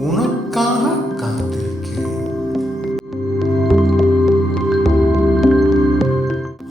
உனக்காக காத்திருக்கிறேன்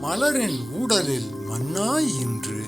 மலரின் ஊடலில் மண்ணாய் இன்று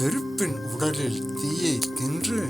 வெறுப்பின் உடலில் தீயை தின்று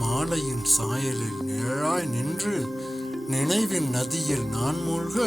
மாலையின் சாயலில் நிழலாய் நின்று நினைவின் நதியில் நான் மூழ்க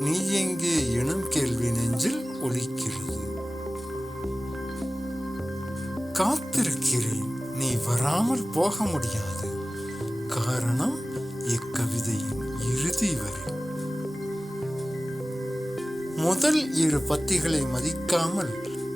நீ எங்கே எனும் கேள்வி நெஞ்சில் ஒலிக்கிறது. காத்திருக்கிறேன் நீ வராமல் போக முடியாது. காரணம் முதல் இரு பத்திகளை மதிக்காமல்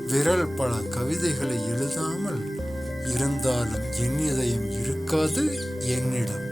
விரல் பல கவிதைகளை எழுதாமல் இருந்தாலும் என் இதயம் இருக்காது என்னிடம்.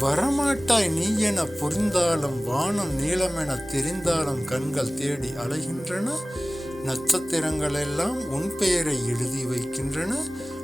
வரமாட்டாய் நீ என புரிந்தாலும் வானம் நீளமென தெரிந்தாலும் கண்கள் தேடி அலைகின்றன. நட்சத்திரங்களெல்லாம் உன் பெயரை எழுதி வைக்கின்றன.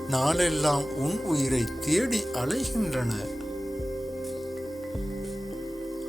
நாளெல்லாம் உன் உயிரை தேடி அலைகின்றன.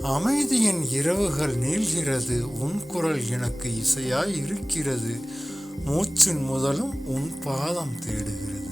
அமைதியின் இரவுகள் நீள்கிறது உன் குரல் எனக்கு இசையாய் இருக்கிறது. மூச்சின் முதலும் உன் பாதம் தேடுகிறது.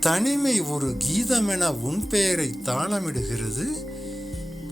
தனிமை ஒரு கீதமென உன் பெயரை தாளமிடுகிறது.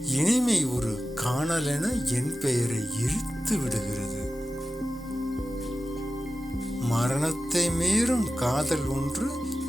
இனிமை ஒரு காணலென என் பெயரை எரித்து விடுகிறது. மரணத்தை மீறும் காதல் ஒன்று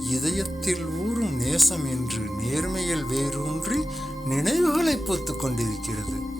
இதயத்தில் ஊறும் நேசம் என்று நேர்மையில் வேரூன்றி நினைவுகளை பூத்துக் கொண்டிருக்கிறது.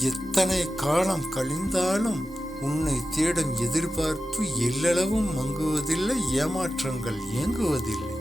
எத்தனை காலம் கழிந்தாலும் உன்னை தேடும் எதிர்பார்ப்பு எல்லளவும் மங்குவதில்லை ஏமாற்றங்கள் இயங்குவதில்லை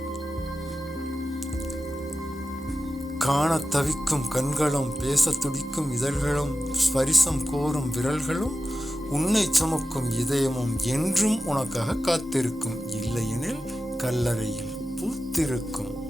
காணத் தவிக்கும் கண்களும் பேசத் துடிக்கும் இதழ்களும் ஸ்பரிசம் கோரும் விரல்களும் உன்னை சுமக்கும் இதயமும் என்றும் உனக்காக காத்திருக்கும் இல்லையெனில் கல்லறையில் பூத்திருக்கும்.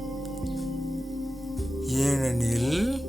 ஏனெனில்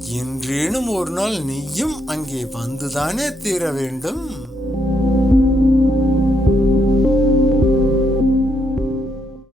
என்றேனும் ஒரு நாள் நீயும் அங்கே வந்துதானே தீர வேண்டும்?